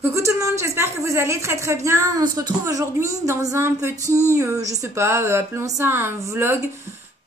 Coucou tout le monde, j'espère que vous allez très très bien. On se retrouve aujourd'hui dans un petit, euh, je sais pas, euh, appelons ça un vlog.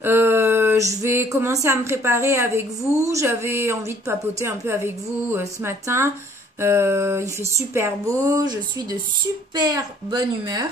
Euh, je vais commencer à me préparer avec vous. J'avais envie de papoter un peu avec vous ce matin. il fait super beau, je suis de super bonne humeur.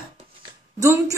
Donc,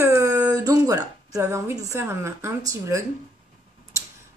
donc voilà, j'avais envie de vous faire un, un, petit vlog.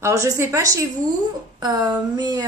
Alors je sais pas chez vous, mais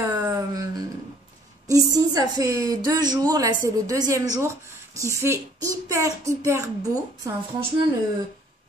Ici, ça fait deux jours, là c'est le deuxième jour, qui fait hyper, hyper beau. Enfin, franchement, le,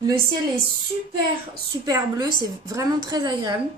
le ciel est super, super bleu, c'est vraiment très agréable.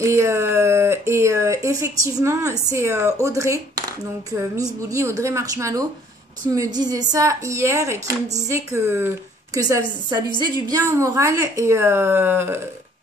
Et, euh, et euh, effectivement, c'est euh, Audrey, donc Miss Bully, Audrey Marshmallow, qui me disait ça hier et qui me disait que, que ça, ça lui faisait du bien au moral et,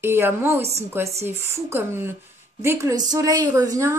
et à moi aussi, quoi. C'est fou comme dès que le soleil revient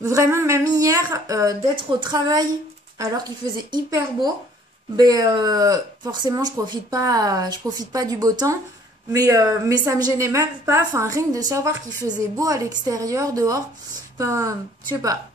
Vraiment, même hier, euh, d'être au travail alors qu'il faisait hyper beau, ben, euh, forcément, je profite pas, je profite pas du beau temps. Mais, euh, mais ça me gênait même pas. Enfin, rien que de savoir qu'il faisait beau à l'extérieur, dehors. Enfin, je sais pas.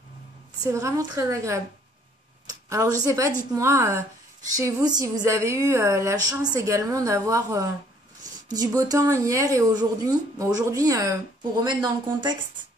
C'est vraiment très agréable. Alors, je sais pas, dites-moi chez vous si vous avez eu la chance également d'avoir du beau temps hier et aujourd'hui. Aujourd'hui, pour remettre dans le contexte,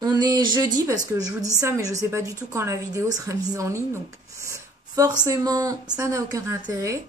on est jeudi parce que je vous dis ça, mais je sais pas du tout quand la vidéo sera mise en ligne. Donc forcément, ça n'a aucun intérêt.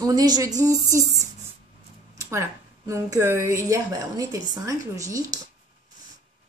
On est jeudi 6. Voilà. Donc euh, hier, bah, on était le 5, logique.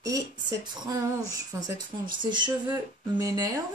Et cette frange, enfin cette frange, ses cheveux m'énervent.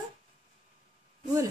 Voilà.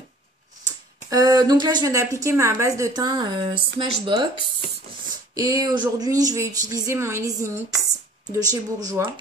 Euh, donc là, je viens d'appliquer ma base de teint euh, Smashbox. Et aujourd'hui, je vais utiliser mon Mix de chez Bourgeois.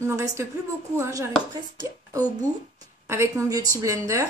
Il m'en reste plus beaucoup, hein. j'arrive presque au bout avec mon Beauty Blender.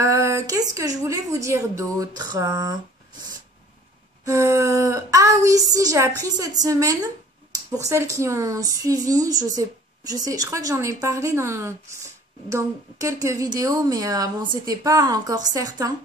Euh, qu'est-ce que je voulais vous dire d'autre euh, Ah oui, si, j'ai appris cette semaine, pour celles qui ont suivi, je sais, je sais, je crois que j'en ai parlé dans, quelques vidéos, mais euh, bon, c'était pas encore certain.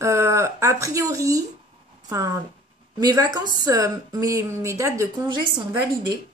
a priori, enfin, mes vacances, mes dates de congé sont validées.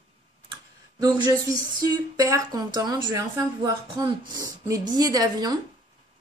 Donc je suis super contente. Je vais enfin pouvoir prendre mes billets d'avion.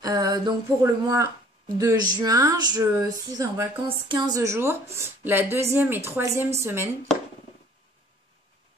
Euh, donc pour le mois de juin, je suis en vacances 15 jours. La deuxième et troisième semaine.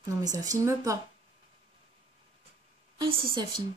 Non mais ça filme pas. Ah si ça filme.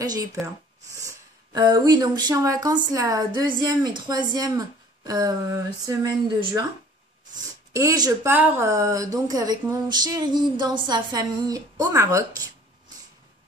Là j'ai eu peur. Euh, oui donc je suis en vacances la deuxième et troisième euh, semaine de juin. Et je pars euh, donc avec mon chéri dans sa famille au Maroc.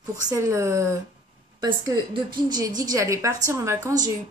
Pour celle... Euh, parce que depuis que j'ai dit que j'allais partir en vacances, j'ai eu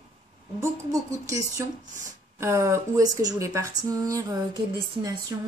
beaucoup beaucoup de questions. Euh, où est-ce que je voulais partir Quelle destination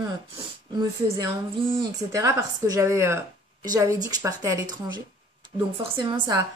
me faisait envie Etc. Parce que j'avais dit que je partais à l'étranger. Donc forcément ça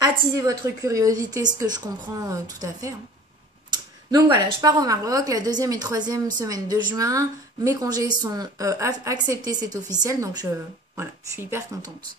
a attisé votre curiosité, ce que je comprends tout à fait. Hein. Donc voilà, je pars au Maroc la deuxième et troisième semaine de juin. Mes congés sont euh, acceptés, c'est officiel. Donc je, voilà, je suis hyper contente.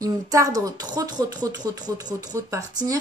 Il me tarde trop, trop, trop, trop, trop, trop, trop de partir.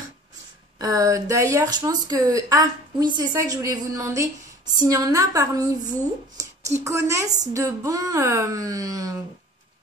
Euh, d'ailleurs, je pense que... Ah, oui, c'est ça que je voulais vous demander. S'il y en a parmi vous qui connaissent de bons... Euh,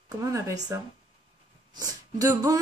comment on appelle ça? De bons...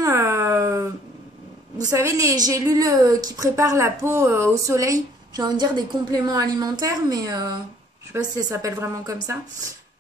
vous savez, les gélules qui préparent la peau au soleil? J'ai envie de dire des compléments alimentaires, mais euh, je sais pas si ça s'appelle vraiment comme ça.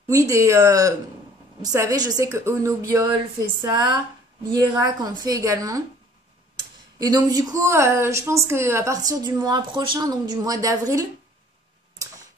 Oui, des, euh, vous savez, je sais que Onobiol fait ça, l'IERAC en fait également. Et donc du coup, euh, je pense qu'à partir du mois prochain, donc du mois d'avril,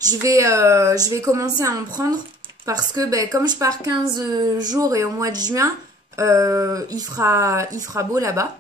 je vais, je vais commencer à en prendre parce que ben, comme je pars 15 jours et au mois de juin, il, fera, il fera beau là-bas.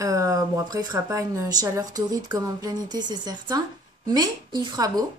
Euh, bon, après, il fera pas une chaleur torride comme en plein été, c'est certain. Mais il fera beau.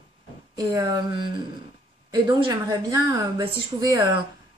Et, euh, et donc, j'aimerais bien, euh, bah, si je pouvais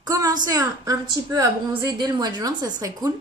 commencer un, petit peu à bronzer dès le mois de juin, ça serait cool.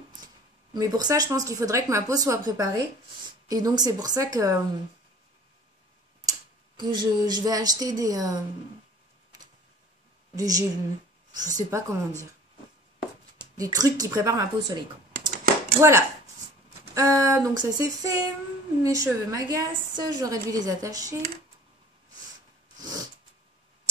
Mais pour ça, je pense qu'il faudrait que ma peau soit préparée. Et donc, c'est pour ça que, je, vais acheter des, des. Je sais pas comment dire. Des trucs qui préparent ma peau au soleil. Voilà. Euh, donc ça c'est fait. Mes cheveux m'agacent. J'aurais dû les attacher.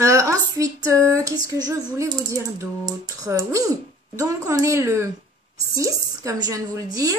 Euh, ensuite, euh, qu'est-ce que je voulais vous dire d'autre? Oui, donc on est le 6, comme je viens de vous le dire.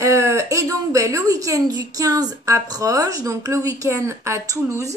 Et donc, ben, le week-end du 15 approche, donc le week-end à Toulouse.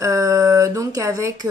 Donc avec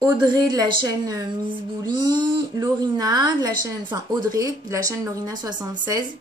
Audrey de la chaîne Miss Bouli, Lorina de la chaîne, enfin Audrey de la chaîne Lorina 76,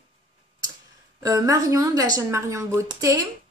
Marion de la chaîne Marion Beauté.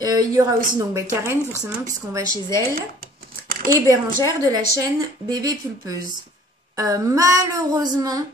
il y aura aussi donc ben, Karen forcément puisqu'on va chez elle. Et Bérangère de la chaîne Bébé Pulpeuse. malheureusement,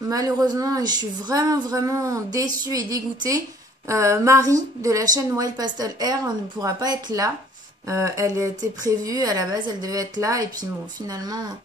malheureusement, je suis vraiment, vraiment déçue et dégoûtée, euh, Marie de la chaîne Wild Pastel Air ne pourra pas être là. Euh, elle était prévue, à la base, elle devait être là, et puis bon, finalement,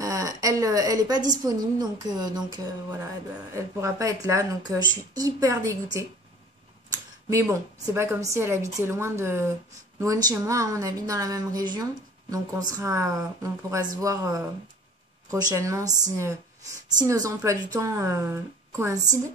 euh, elle n'est pas disponible, donc, donc voilà, elle ne pourra pas être là, donc je suis hyper dégoûtée. Mais bon, c'est pas comme si elle habitait loin de, loin chez moi, hein. on habite dans la même région, donc on, sera, on pourra se voir prochainement si si nos emplois du temps euh, coïncident.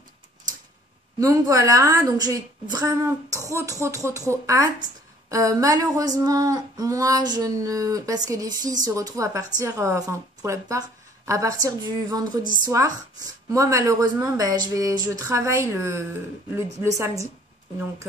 Donc voilà, donc j'ai vraiment trop trop trop trop hâte. Euh, malheureusement, moi je ne... Parce que les filles se retrouvent à partir, euh, enfin pour la plupart, à partir du vendredi soir. Moi malheureusement, ben, je, travaille le, samedi. Donc,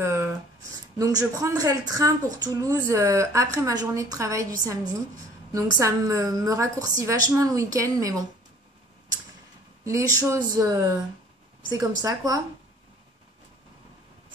donc je prendrai le train pour Toulouse après ma journée de travail du samedi. Donc ça me, raccourcit vachement le week-end, mais bon, les choses, euh, c'est comme ça, quoi.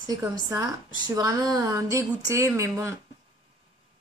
C'est comme ça. Je suis vraiment dégoûtée, mais bon,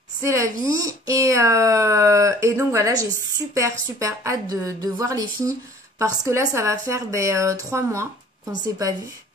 c'est la vie. Et, euh, et donc voilà, j'ai super, super hâte de, voir les filles. Parce que là, ça va faire ben, euh, trois mois qu'on ne s'est pas vu.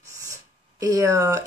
Et,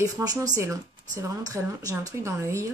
franchement, c'est long. C'est vraiment très long. J'ai un truc dans l'œil.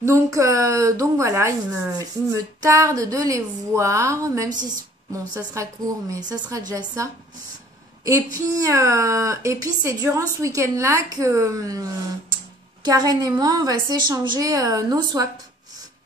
Donc, donc voilà, il me, il me tarde de les voir, même si Bon, ça sera court, mais ça sera déjà ça. Et puis, euh, et puis c'est durant ce week-end-là que hum, Karen et moi, on va s'échanger euh, nos swaps.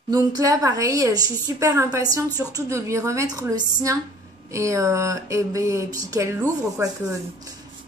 Donc là, pareil, je suis super impatiente surtout de lui remettre le sien et, euh, ben, puis qu'elle l'ouvre, quoi, que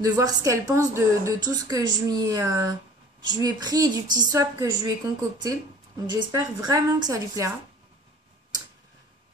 de voir ce qu'elle pense de, tout ce que je lui, je lui ai pris et du petit swap que je lui ai concocté. Donc j'espère vraiment que ça lui plaira.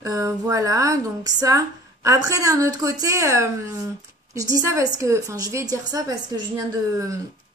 Euh, voilà, donc ça. Après, d'un autre côté, euh, je dis ça parce que... Enfin, je vais dire ça parce que je viens de...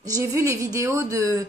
J'ai vu les vidéos de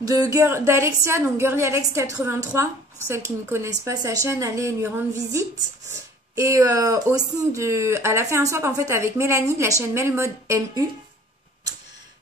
d'Alexia, donc Girly Alex 83. Pour celles qui ne connaissent pas sa chaîne, allez lui rendre visite. Et euh, aussi, de, elle a fait un swap en fait avec Mélanie de la chaîne Melmode MU.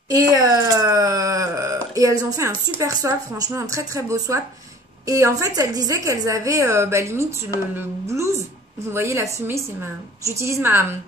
Et, et elles ont fait un super swap, franchement, un très très beau swap. Et en fait, elle disait qu'elles avaient euh, bah, limite le, blues. Vous voyez la fumée, c'est ma. J'utilise ma euh,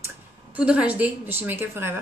poudre HD de chez Makeup Forever.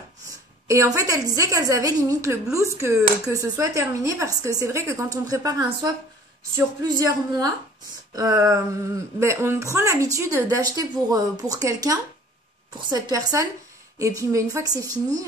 Et en fait, elle disait qu'elles avaient limite le blues que, que ce soit terminé parce que c'est vrai que quand on prépare un swap sur plusieurs mois, euh, ben, on prend l'habitude d'acheter pour, pour quelqu'un, pour cette personne. Et puis, mais une fois que c'est fini,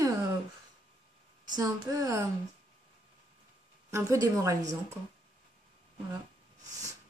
c'est un peu, un peu démoralisant, quoi. Voilà.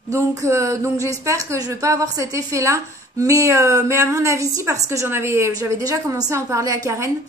Donc, euh, donc j'espère que je vais pas avoir cet effet-là. Mais, euh, mais à mon avis, si, parce que j'en avais, j'avais déjà commencé à en parler à Karen.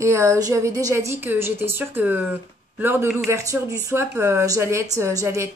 Et euh, j'avais déjà dit que j'étais sûre que lors de l'ouverture du swap, j'allais être, j'allais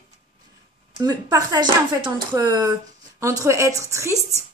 partager en fait entre, entre être triste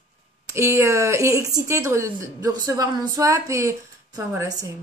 et, et excitée de, de, recevoir mon swap. Et enfin voilà, c'est.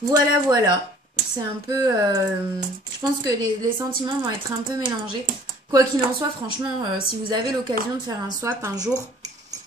Voilà, voilà c'est un peu... Euh, je pense que les, sentiments vont être un peu mélangés. Quoi qu'il en soit, franchement, euh, si vous avez l'occasion de faire un swap un jour,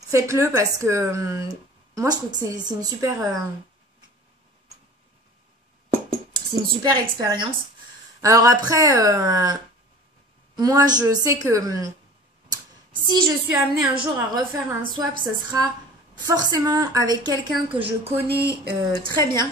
faites-le parce que euh, moi, je trouve que c'est une super... c'est une super expérience. Alors après, moi, je sais que si je suis amenée un jour à refaire un swap, ce sera forcément avec quelqu'un que je connais très bien.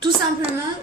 Tout simplement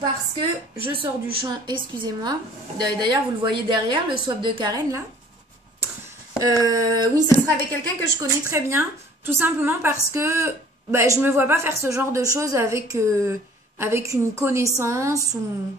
parce que je sors du champ, excusez-moi. D'ailleurs, vous le voyez derrière, le swap de Karen, là. Euh, oui, ça sera avec quelqu'un que je connais très bien. Tout simplement parce que bah, je me vois pas faire ce genre de choses avec, euh, avec une connaissance ou...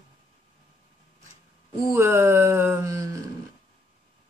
Ou, euh,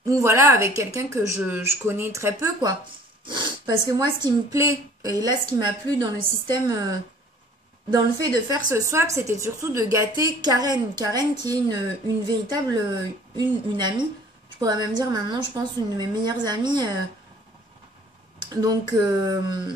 ou voilà, avec quelqu'un que je, je, connais très peu, quoi. Parce que moi, ce qui me plaît, et là, ce qui m'a plu dans le système dans le fait de faire ce swap, c'était surtout de gâter Karen. Karen qui est une, une véritable, une, une, amie. Je pourrais même dire maintenant, je pense, une de mes meilleures amies. Euh, Donc, euh,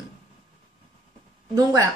donc voilà.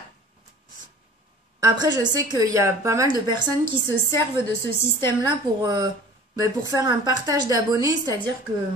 Après, je sais qu'il y a pas mal de personnes qui se servent de ce système-là pour, euh, ben, pour faire un partage d'abonnés, c'est-à-dire que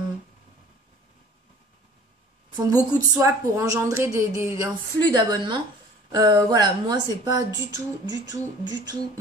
font beaucoup de swaps pour engendrer des, un flux d'abonnements. Euh, voilà, moi c'est pas du tout, du tout, du tout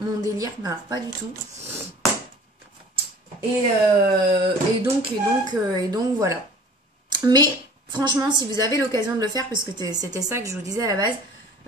mon, délire, alors pas du tout. Et, et donc, et donc, et donc voilà. Mais franchement, si vous avez l'occasion de le faire, parce que c'était ça que je vous disais à la base,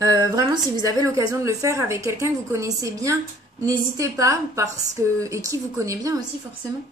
euh, vraiment, si vous avez l'occasion de le faire avec quelqu'un que vous connaissez bien, n'hésitez pas, parce que et qui vous connaît bien aussi forcément,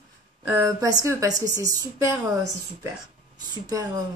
euh, parce que parce que c'est super, euh, c'est super, super.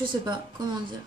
Je sais pas comment dire.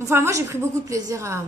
Enfin, moi j'ai pris beaucoup de plaisir à,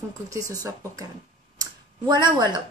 concocter ce soir pour Karen. Voilà, voilà.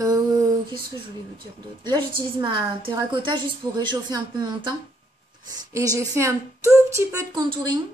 Euh, Qu'est-ce que je voulais vous dire d'autre? Là, j'utilise ma terracotta juste pour réchauffer un peu mon teint. Et j'ai fait un tout petit peu de contouring.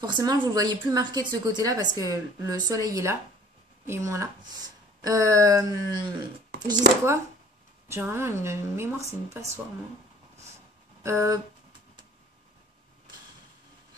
Forcément, vous le voyez plus marqué de ce côté-là parce que le soleil est là. Et moins là. Euh, je disais quoi? J'ai vraiment une, mémoire, c'est une passoire, moi. Euh,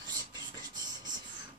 je sais plus ce que je disais, c'est fou.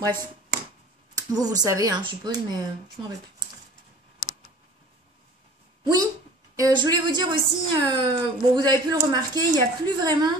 Bref. Vous, vous le savez, hein, je suppose, mais euh, je m'en rappelle plus. Oui, euh, je voulais vous dire aussi, euh, bon vous avez pu le remarquer, il n'y a plus vraiment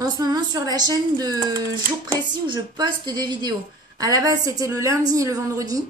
en ce moment sur la chaîne de jours précis où je poste des vidéos. À la base c'était le lundi et le vendredi,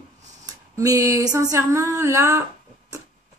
mais sincèrement là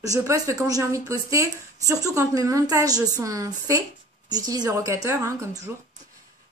je poste quand j'ai envie de poster, surtout quand mes montages sont faits. J'utilise le rocateur hein, comme toujours.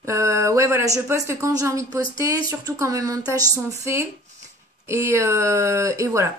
Euh, ouais voilà, je poste quand j'ai envie de poster, surtout quand mes montages sont faits. Et, et voilà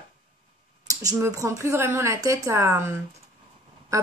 je me prends plus vraiment la tête à,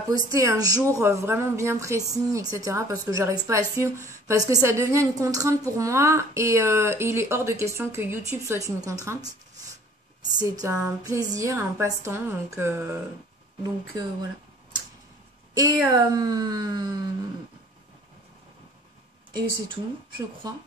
poster un jour vraiment bien précis, etc. Parce que j'arrive pas à suivre. Parce que ça devient une contrainte pour moi. Et, euh, il est hors de question que YouTube soit une contrainte. C'est un plaisir, un passe-temps. Donc, euh, donc euh, voilà. Et, et c'est tout, je crois.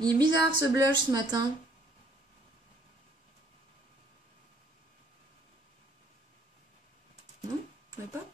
Il est bizarre ce blush ce matin. pas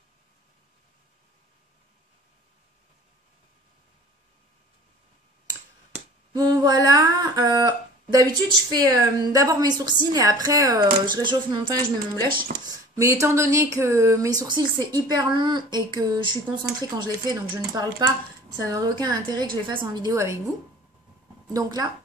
Bon voilà, euh, d'habitude je fais euh, d'abord mes sourcils et après euh, je réchauffe mon teint et je mets mon blush. Mais étant donné que mes sourcils c'est hyper long et que je suis concentrée quand je les fais donc je ne parle pas, ça n'aurait aucun intérêt que je les fasse en vidéo avec vous. Donc là,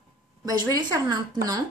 bah, je vais les faire maintenant.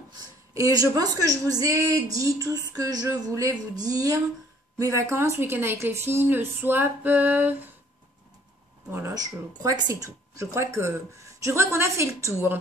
Et je pense que je vous ai dit tout ce que je voulais vous dire. Mes vacances, week-end avec les filles, le swap. Euh, voilà, je crois que c'est tout. Je crois que je crois qu'on a fait le tour.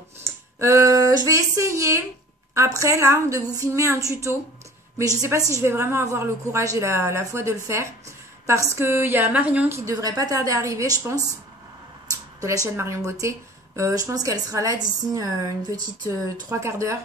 Euh, je vais essayer après là de vous filmer un tuto. Mais je ne sais pas si je vais vraiment avoir le courage et la, foi de le faire. Parce qu'il y a Marion qui devrait pas tarder à arriver, je pense. De la chaîne Marion Beauté. Euh, je pense qu'elle sera là d'ici une petite trois quarts d'heure.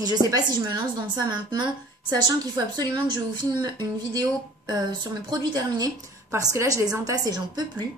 Et je sais pas si je me lance dans ça maintenant, sachant qu'il faut absolument que je vous filme une vidéo euh, sur mes produits terminés, parce que là je les entasse et j'en peux plus.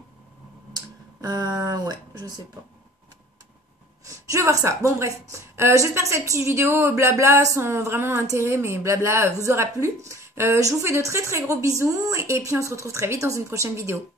Euh, ouais, je sais pas. Je vais voir ça. Bon, bref. Euh, j'espère que cette petite vidéo blabla sans vraiment intérêt, mais blabla vous aura plu. Je vous fais de très très gros bisous et puis on se retrouve très vite dans une prochaine vidéo.